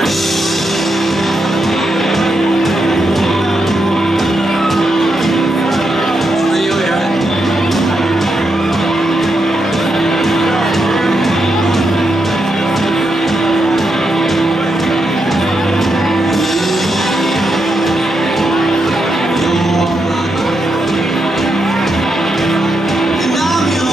Peace.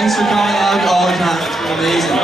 Thanks for coming out all the time. It's been amazing.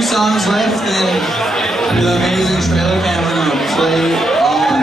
few songs left, and the amazing trailer band we're gonna play all on.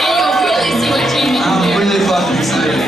And you'll really see what Jamie I'm do. really fucking excited.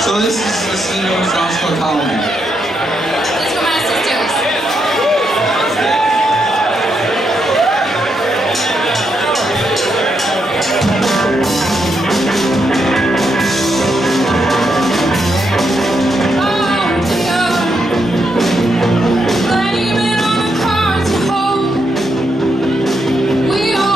So this is, this is the new song called Halloween.